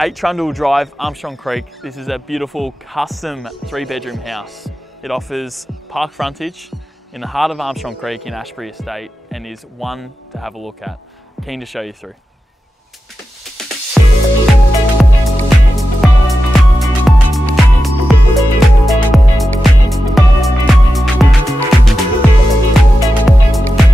8 Trundle Drive, Armstrong Creek. This is a beautiful custom three bedroom house. It offers park frontage in the heart of Armstrong Creek in Ashbury Estate and is one to have a look at. Keen to show you through.